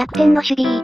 楽天の守備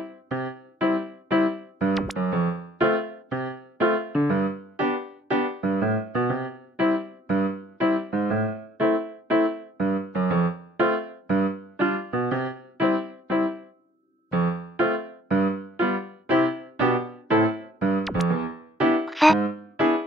草。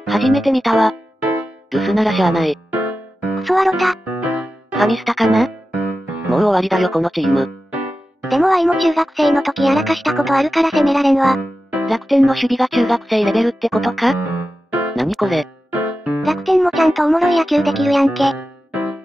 初めて見たわ。留守ならしゃあない。クソワロタ。ファミスタかな？もう終わりだよこのチーム。でもワイも中学生の時やらかしたことあるから責められんわ。楽天の守備が中学生レベルってことか？何これ？楽天もちゃんとおもろい野球できるやんけ。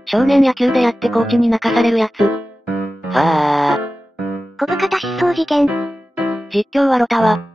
少年野球でやってコーチに泣かされるやつ。はあ。小深田失踪事件。実況はロタは？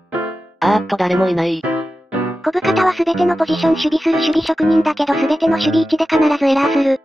あーっと誰もいない。小深田は全てのポジション守備する守備職人だけど全ての守備位置で必ずエラーする。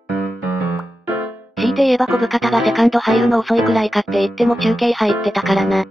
強いて言えば小深田がセカンド入るの遅いくらいかって言っても中継入ってたからな。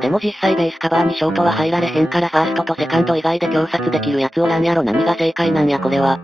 でも実際ベースカバーにショートは入られへんからファーストとセカンド以外で強殺できるやつおらんやろ何が正解なんやこれは。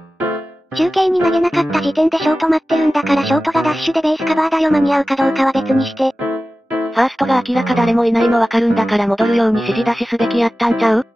中継に投げなかった時点でショート待ってるんだからショートがダッシュでベースカバーだよ間に合うかどうかは別にして。ファーストが明らか誰もいないのわかるんだから戻るように指示出しすべきやったんちゃう？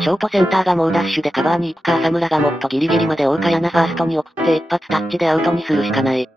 ショートセンターがもうダッシュでカバーに行くか浅村がもっとギリギリまで大やなファーストに送って一発タッチでアウトにするしかない。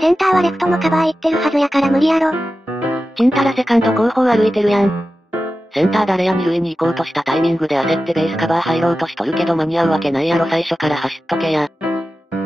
センターはレフトのカバー行ってるはずやから無理やろ。ちんたらセカンド後方歩いてるやん。センター誰や二塁に行こうとしたタイミングで焦ってベースカバー入ろうとしとるけど間に合うわけないやろ最初から走っとけや。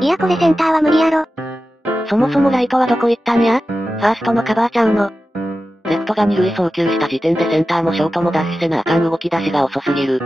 いやこれセンターは無理やろ。そもそもライトはどこ行ったんや？ファーストのカバーちゃうの。レフトが二塁送球した時点でセンターもショートもダッシュせなあかん動き出しが遅すぎる。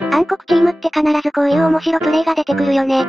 暗黒チームって必ずこういう面白プレイが出てくるよね。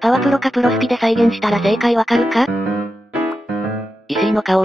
パワプロかプロスピで再現したら正解わかるか？石井の顔。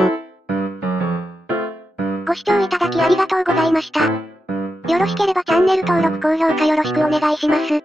ご視聴いただきありがとうございました。よろしければチャンネル登録高評価よろしくお願いします。